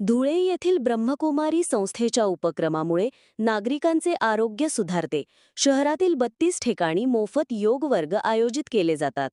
धुळे येथील ब्रह्मकुमारी संस्थेच्या उपक्रमामुळे नागरिकांचे आरोग्य सुधारते. शहरातील बत्तीस ठिकाणी मोफत योग वर्ग आयोजित केले जातात.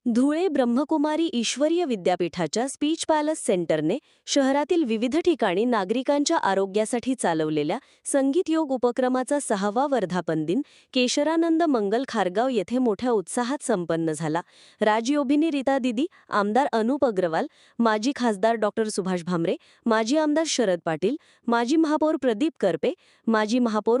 धुळे ब्रह्मकुमारी ईश्वरीय विद्यापीठाच्या स्पीच पॅलेस सेंटरने शहरातील विविध ठिकाणी नागरिकांच्या आरोग्यासाठी चालवलेल्या संगीत योग उपक्रमाचा सहावा वर्धापन दिन केशरानंद मंगल खारगाव येथे मोठ्या उत्साहात संपन्न झाला. राजयोभिनी रीता दिदी आमदार अनुप अग्रवाल माजी खासदार डॉक्टर सुभाष भामरे माजी आमदार शरद पाटील माजी महापौर प्रदीप करपे माजी महापौर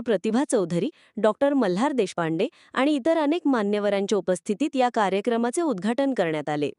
प्रतिभा चौधरी डॉक्टर मल्हार देशपांडे आणि इतर अनेक मान्यवरांच्या उपस्थितीत या कार्यक्रमाचे उद्घाटन करण्यात आले.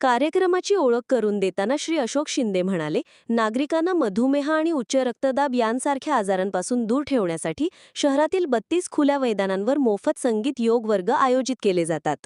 कार्यक्रमाची ओळख करून देताना श्री अशोक शिंदे म्हणाले नागरिकांना मधुमेह आणि उच्च रक्तदाब यांसारख्या आजारांपासून दूर ठेवण्यासाठी शहरातील बत्तीस खुल्या मैदानांवर मोफत संगीत योग वर्ग आयोजित केले जातात.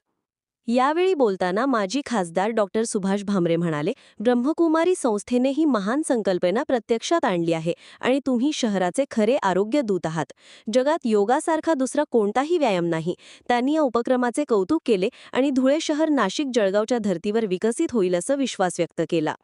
यावेळी बोलताना माजी खासदार डॉक्टर सुभाष भामरे म्हणाले ब्रह्मकुमारी संस्थेने ही महान संकल्पना प्रत्यक्षात आणली आहे आणि तुम्ही शहराचे खरे आरोग्य दूत आहात. जगात योगासारखा दुसरा कोणताही व्यायाम नाही. त्यांनी या उपक्रमाचे कौतुक केले आणि धुळे शहर नाशिक जळगावच्या धर्तीवर विकसित होईल असं विश्वास व्यक्त केला.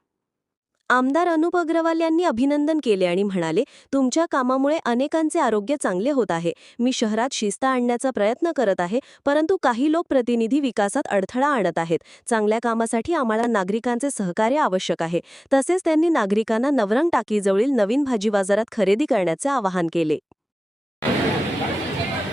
आमदार अनुप अग्रवाल यांनी अभिनंदन केले आणि म्हणाले तुमच्या कामामुळे अनेकांचे आरोग्य चांगले होत आहे. मी शहरात शिस्त आणण्याचा प्रयत्न करत आहे परंतु काही लोक प्रतिनिधी विकासात अडथळा आणत आहेत. चांगल्या कामासाठी आम्हाला नागरिकांचे सहकार्य आवश्यक आहे. तसेच त्यांनी नागरिकांना नवरंग टाकीजवळील नवीन भाजी बाजारात खरेदी करण्याचे आवाहन केले.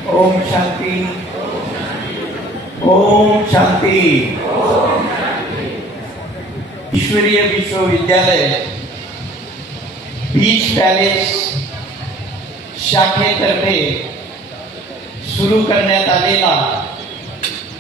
ओम शांती. ओम शांती. ईश्वरीय विश्वविद्यालय बीच पॅलेस शाखेतर्फे सुरू करण्यात आलेला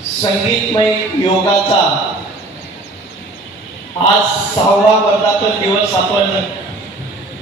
संगीतमय योगाचा आज सहावा वर्धापन दिवस आपण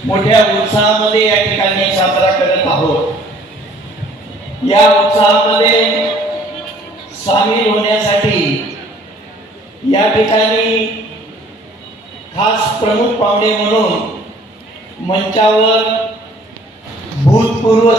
मोठ्या उत्साहामध्ये या ठिकाणी साजरा करत आहोत. या उत्साहामध्ये सामील होण्यासाठी या ठिकाणी खास प्रमुख पाहुणे म्हणून मंचावर भूतपूर्व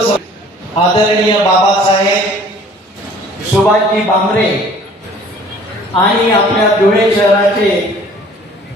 आदरणीय बाबासाहेब सुभाषजी बांबरे आणि आपल्या धुळे शहराचे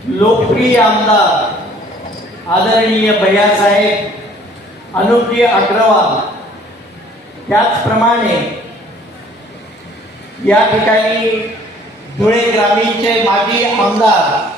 लोकप्रिय आमदार आदरणीय भैयासाहेब अनुपजी अग्रवाल. त्याचप्रमाणे या ठिकाणी धुळे ग्रामीणचे माजी आमदार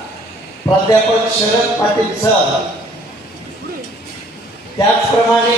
प्राध्यापक शरद पाटील सर त्याचप्रमाणे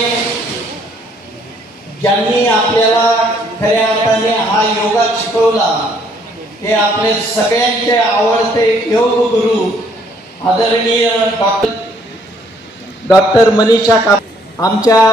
ज्यांनी आपल्याला खऱ्या अर्थाने हा योगा शिकवला ते आपले सगळ्यांचे आवडते योग गुरु आदरणीय डॉक्टर डॉक्टर मनीषा का आमच्या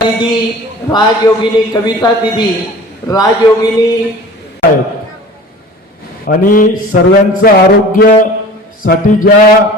दिदी राजयोगिनी कविता दिदी राजयोगिनी आणि सर्वांचं आरोग्य साठी ज्या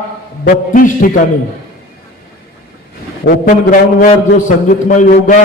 बत्तीस ठिकाणी ओपन ग्राउंडवर जो संगीतमय योगा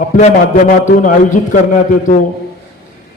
आपल्या माध्यमातून आयोजित करण्यात येतो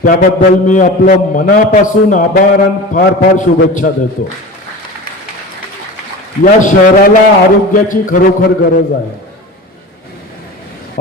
त्याबद्दल मी आपलं मनापासून आभार आणि फार फार शुभेच्छा देतो. या शहराला आरोग्याची खरोखर गरज आहे.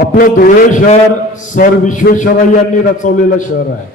आपलं धुळे शहर सर विश्वेश्वरय्यांनी रचवलेलं शहर आहे.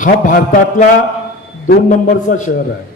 हा भारतातला दोन नंबरचा शहर आहे.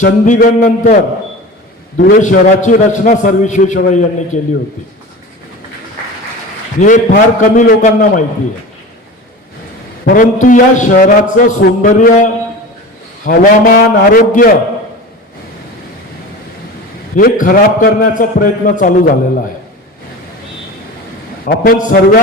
चंदीगड नंतर धुळे शहराची रचना सर विश्वेश्वरय्यांनी केली होती. हे फार कमी लोकांना माहिती आहे. परंतु या शहराचं सौंदर्य हवामान आरोग्य हे खराब करण्याचा प्रयत्न चालू झालेला आहे. आपण सर्व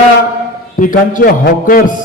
ठिकाणचे हॉकर्स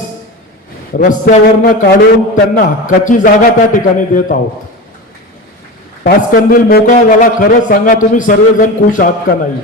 रस्त्यावरनं काढून त्यांना हक्काची जागा त्या ठिकाणी देत आहोत. पाच कंदील मोकळा झाला खरंच सांगा तुम्ही सर्वजण खुश आहात का नाही?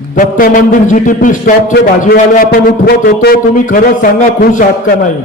दत्त मंदिर जीटीपी स्टॉपचे भाजीवाले आपण उठवत होतो तुम्ही खरंच सांगा खुश आहात का नाही?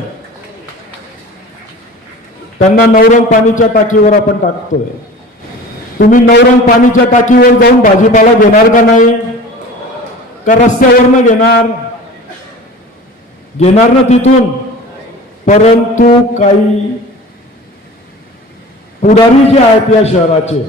त्यांना नवरंग पाणीच्या टाकीवर आपण टाकतोय. तुम्ही नवरंग पाणीच्या टाकीवर जाऊन भाजीपाला घेणार का नाही? का रस्त्यावरनं घेणार? घेणार ना तिथून? परंतु काही पुढारी जे आहेत या शहराचे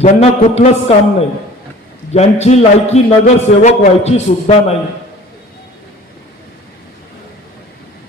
ज्यांना कुठलंच काम नाही ज्यांची लायकी नगरसेवक व्हायची सुद्धा नाही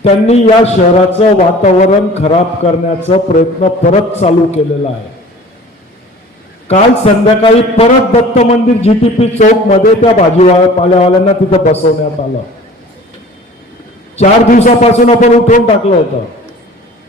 त्यांनी या शहराचं वातावरण खराब करण्याचा प्रयत्न परत चालू केलेला आहे. काल संध्याकाळी परत दत्त मंदिर जीटीपी चौकमध्ये त्या भाजीपाल्यावाल्यांना तिथं बसवण्यात आलं. चार दिवसापासून आपण उठवून टाकलं होतं.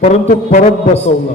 परंतु परत बसवलं.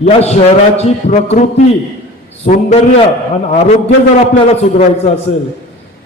या शहराची प्रकृती सौंदर्य आणि आरोग्य जर आपल्याला सुधारायचं असेल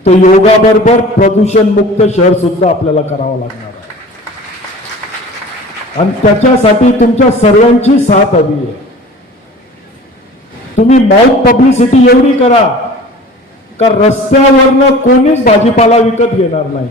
तर योगाबरोबर प्रदूषण मुक्त शहर सुद्धा आपल्याला करावं लागणार आहे. आणि त्याच्यासाठी तुमच्या सर्वांची साथ हवी आहे. तुम्ही माउथ पब्लिसिटी एवढी करा का रस्त्यावरनं कोणीच भाजीपाला विकत घेणार नाही.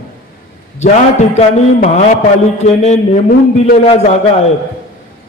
ज्या ठिकाणी महापालिकेने नेमून दिलेल्या जागा आहेत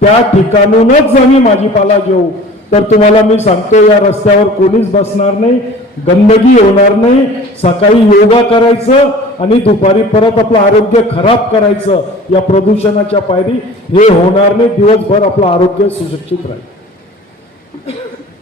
त्या ठिकाणूनच आम्ही भाजीपाला घेऊ. तर तुम्हाला मी सांगतो या रस्त्यावर कोणीच बसणार नाही गंदगी होणार नाही सकाळी योगा करायचं आणि दुपारी परत आपलं आरोग्य खराब करायचं या प्रदूषणाच्या पायरी हे होणार नाही दिवसभर आपलं आरोग्य सुशिक्षित राहील.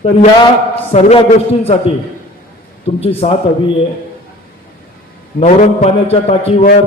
तर या सर्व गोष्टींसाठी तुमची साथ हवी आहे. नवरंग पाण्याच्या टाकीवर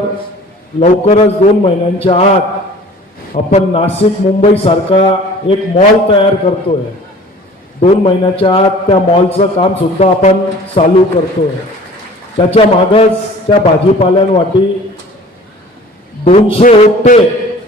लवकरच दोन महिन्यांच्या आत आपण नाशिक मुंबई सारखा एक मॉल तयार करतोय. दोन महिन्याच्या आत त्या मॉलचं काम सुद्धा आपण चालू करतोय. त्याच्या मागच त्या भाजीपाल्यांवाटी दोनशे ओट्टे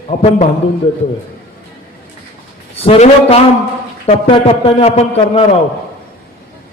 आपण बांधून देतोय. सर्व काम टप्प्याटप्प्याने आपण करणार आहोत.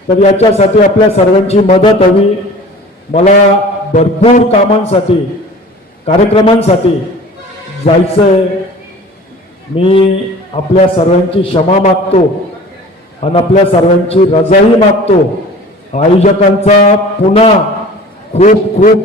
तर याच्यासाठी आपल्या सर्वांची मदत हवी. मला भरपूर कामांसाठी कार्यक्रमांसाठी जायचंय. मी आपल्या सर्वांची क्षमा मागतो आणि आपल्या सर्वांची रजाही मागतो. आयोजकांचा पुन्हा खूप खूप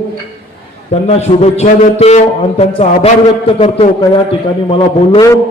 त्यांना शुभेच्छा देतो आणि त्यांचा आभार व्यक्त करतो का या ठिकाणी मला बोलून.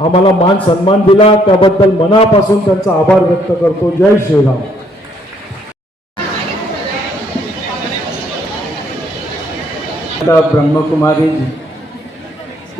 आम्हाला मान सन्मान दिला. त्याबद्दल मनापासून त्यांचा आभार व्यक्त करतो. जय श्रीराम. आता ब्रह्मकुमारी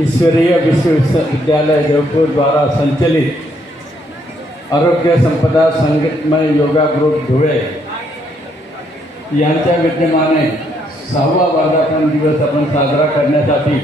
ईश्वरीय विश्वविद्यालय जयपूर द्वारा संचलित आरोग्य संपदा संगीतमय योगा ग्रुप धुळे यांच्या विद्यमाने सहावा वर्धापन दिवस आपण साजरा करण्यासाठी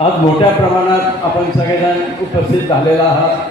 आज मोठ्या प्रमाणात आपण सगळेजण उपस्थित झालेला आहात.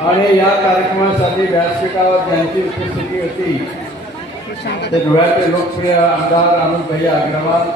आणि या कार्यक्रमासाठी व्यासपीठावर ज्यांची उपस्थिती होती ते धुळ्याचे लोकप्रिय आमदार अमित भैया अग्रवाल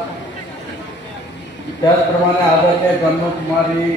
त्याचप्रमाणे आदरणीय ब्रह्मकुमारी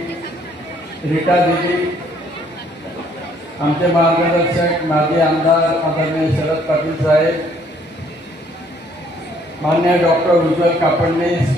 रीटा दिदी आमचे मार्गदर्शक माजी आमदार आदरणीय शरद पाटील साहेब मान्य डॉक्टर उज्ज्वल कापडणीस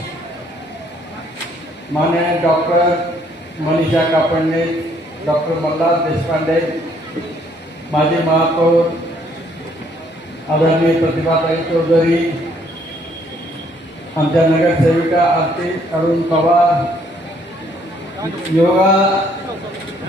मान्य डॉक्टर मनीषा कापडणीस डॉक्टर मल्हार देशपांडे माजी महापौर आदरणीय प्रतिभाताई चौधरी आमच्या नगरसेविका आरती अरुण पवार. योगा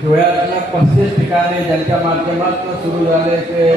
धुळ्यातल्या पस्तीस ठिकाणी ज्यांच्या माध्यमातून सुरू झाले ते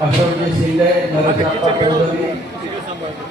अशोकजी शिंदे नरसाप्पा चौधरी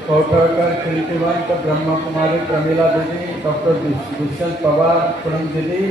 कौटळकर कीर्तिवंत ब्रह्मकुमारी प्रमिला देवी डॉक्टर दुष्यंत पवार पूनम दिदी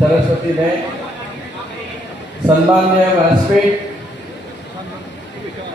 सरस्वती दे सन्मान्य व्यासपीठ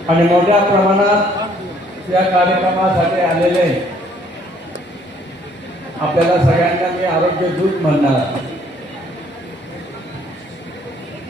आणि मोठ्या प्रमाणात या कार्यक्रमासाठी आलेले आपल्याला सगळ्यांना मी आरोग्य दूत म्हणणार.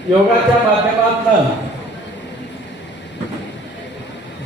योगाच्या माध्यमातून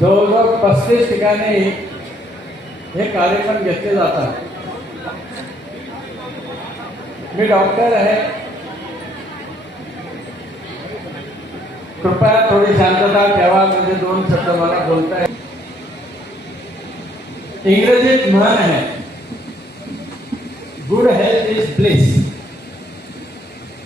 जवळजवळ पस्तीस ठिकाणी हे कार्यक्रम घेतले जातात. मी डॉक्टर आहे. कृपया थोडी शांतता ठेवा म्हणजे दोन शब्द मला बोलता येईल. इंग्रजीत म्हण आहे गुड हेल्थ इज ब्लिस.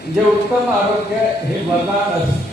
म्हणजे उत्तम आरोग्य हे वरदान असतं.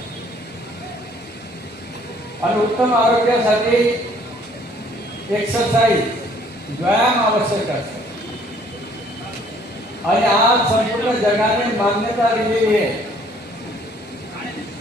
आणि उत्तम आरोग्यासाठी एक्सरसाइज व्यायाम आवश्यक असतो. आणि आज संपूर्ण जगाने मान्यता दिलेली आहे.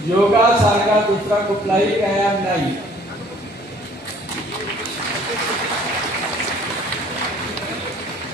योगा सारखा दुसरा कुठलाही व्यायाम नाही.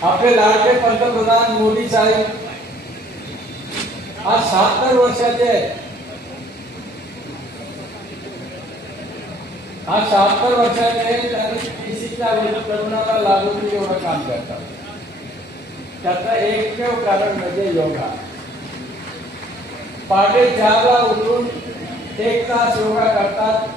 आपले लाडके पंतप्रधान मोदी साहेब आज शहात्तर वर्षाचे आहेत. हा शहात्तर वर्षाचे तिशीच्या तरुणाला लागून एवढं काम करतात. त्याचं एकमेव कारण म्हणजे योगा. पहाटे चारला उठून एक तास योगा करतात.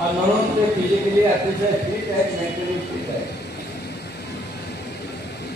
आणि म्हणून ते फिजिकली अतिशय फिट आहेत मेंटली फिट आहेत.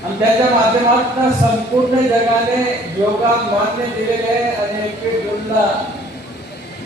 आणि त्याच्या माध्यमातून संपूर्ण जगाने योगा मान्य दिलेले आहे आणि एकवीस जूनला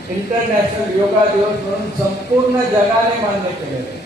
इंटरनॅशनल योगा दिवस म्हणून संपूर्ण जगाने मान्य केलेले आहे.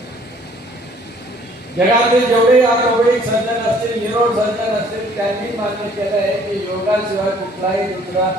जगातील जेवढे ऑर्थोपेडिक सज्जन असतील निरोग सज्जन असतील त्यांनी मान्य केलं आहे की योगाशिवाय कुठलाही दुसरा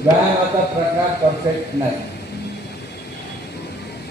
व्यायामाचा प्रकार परफेक्ट नाही.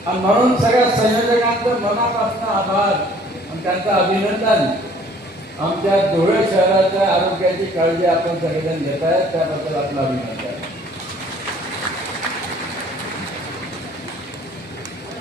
आणि म्हणून सगळ्या संयोजकांचं मनापासून आभार आणि त्यांचं अभिनंदन. आमच्या धुळे शहराच्या आरोग्याची काळजी आपण सगळेजण घेत आहेत त्याबद्दल आपलं अभिनंदन.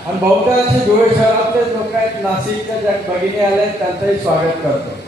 आणि बहुतांशी धुळे शहरातले लोक आहेत नाशिकच्या ज्या भगिनी आले आहेत, त्यांचंही स्वागत करतो.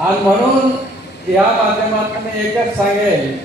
आणि म्हणून या माध्यमातून मी एकच सांगेल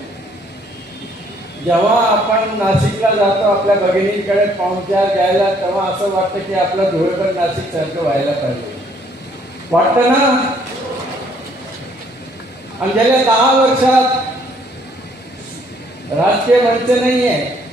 जेव्हा आपण नाशिकला जातो आपल्या भगिनींकडे पाहुणचार घ्यायला तेव्हा असं वाटतं की आपलं धुळेकर नाशिक सारखं व्हायला पाहिजे. वाटतं ना? आणि गेल्या दहा वर्षात राजकीय मंच नाहीये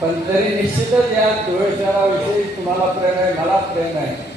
पण तरी निश्चितच या धुळे शहराविषयी तुम्हाला प्रेम आहे मला प्रेम आहे.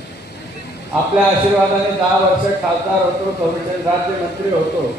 आपल्या आशीर्वादाने दहा वर्ष खासदार होतो संरक्षण म्हणजे राज्यमंत्री होतो.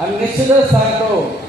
आणि निश्चितच सांगतो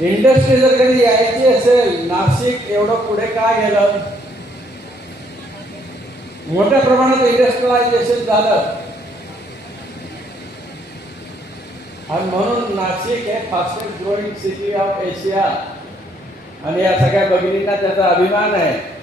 इंडस्ट्री जर कधी यायची असेल नाशिक एवढं पुढे का गेलं? मोठ्या प्रमाणात इंडस्ट्रियलायझेशन झालं. आणि म्हणून नाशिक हे fastest growing city of Asia आणि या सगळ्या भगिनींना त्याचा अभिमान आहे.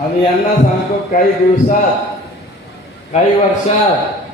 आणि यांना सांगतो काही दिवसात काही वर्षात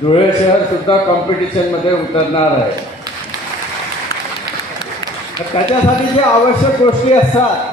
धुळे शहर सुद्धा कॉम्पिटिशनमध्ये उतरणार आहे. तर त्याच्यासाठी जे आवश्यक गोष्टी असतात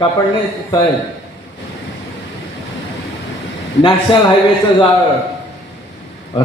कापडणे साहेब नॅशनल हायवेचं जाळ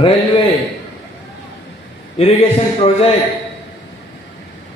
रेल्वे इरिगेशन प्रोजेक्ट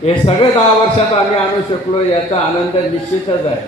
हे सगळे दहा वर्षात आम्ही आणू शकलो याचा आनंद निश्चितच आहे.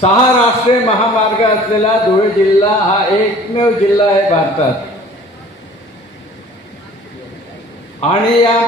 सहा राष्ट्रीय महामार्ग असलेला धुळे जिल्हा हा एकमेव जिल्हा आहे भारतात. आणि या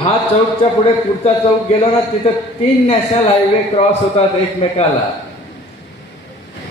हा चौकच्या पुढे पुढचा चौक गेलो ना तिथं तीन नॅशनल हायवे क्रॉस होतात एकमेकाला.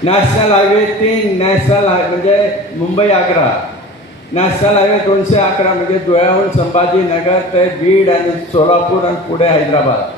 नॅशनल हायवे तीन नॅशनल हाय म्हणजे मुंबई आग्रा नॅशनल हायवे दोनशे अकरा म्हणजे धुळ्याहून संभाजीनगर ते बीड आणि सोलापूर आणि पुढे Hyderabad.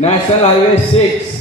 National highway six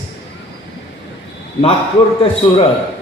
Nagpur ते सुरत.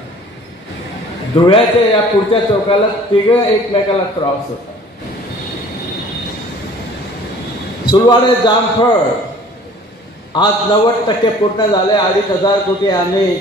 धुळ्याच्या या पुढच्या चौकाला तिघं एकमेकाला क्रॉस होतात. सुलवाडे जामफळ. आज नव्वद टक्के पूर्ण झाले अडीच हजार कोटी आम्ही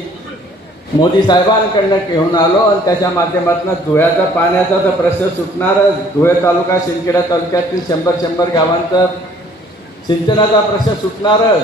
मोदी साहेबांकडनं घेऊन आलो आणि त्याच्या माध्यमातून धुळ्याचा पाण्याचा तर प्रश्न सुटणारच. धुळे तालुका शिंदखेडा तालुक्यातील शंभर शंभर गावांचा सिंचनाचा प्रश्न सुटणारच.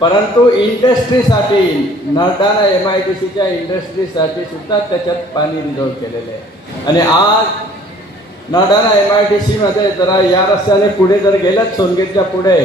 परंतु इंडस्ट्रीसाठी नरडाणा एम आय डी सीच्या इंडस्ट्रीसाठी सुद्धा त्याच्यात पाणी रिझर्व केलेले आहे. आणि आज नरडाणा एम आय डी सीमध्ये जरा या रस्त्याने पुढे जर गेलंच सोनगेटच्या पुढे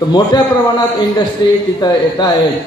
तर मोठ्या प्रमाणात इंडस्ट्री तिथं येत आहेत.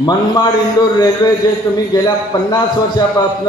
मनमाड इंदोर रेल्वे जे तुम्ही गेल्या पन्नास वर्षापासून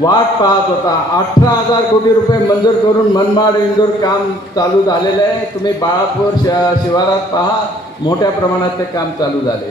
वाट पाहत होता. अठरा हजार कोटी रुपये मंजूर करून मनमाड इंदोर काम चालू झालेलं आहे. तुम्ही बाळापूर शिवारात पहा मोठ्या प्रमाणात ते काम चालू झाले.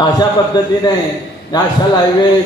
अशा पद्धतीने नॅशनल हायवे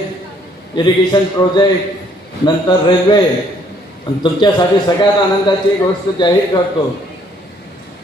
इरिगेशन प्रोजेक्ट नंतर रेल्वे आणि तुमच्यासाठी सगळ्यात आनंदाची गोष्ट जाहीर करतो.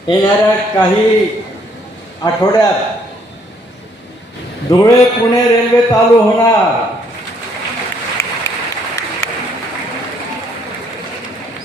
येणाऱ्या काही आठवड्यात धुळे पुणे रेल्वे चालू होणार.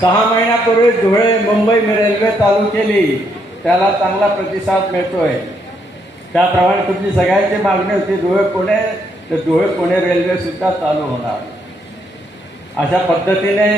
सहा महिन्यापूर्वी धुळे मुंबई रेल्वे चालू केली. त्याला चांगला प्रतिसाद मिळतोय. त्याप्रमाणे तुमची सगळ्यांची मागणी होती धुळे पुणे तर धुळे पुणे रेल्वे सुद्धा चालू होणार. अशा पद्धतीने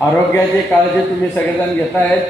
आरोग्याची काळजी तुम्ही सगळेजण घेत आहेत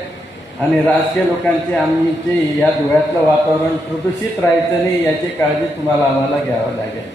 आणि राजकीय लोकांचे आमचे या धुळ्यातलं वातावरण प्रदूषित राहायचं नाही याची काळजी तुम्हाला आम्हाला घ्यावं लागेल.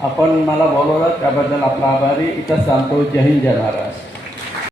आपण मला बोलवलं त्याबद्दल आपला आभारी. इथं सांगतो जय हिंद जय महाराष्ट्र.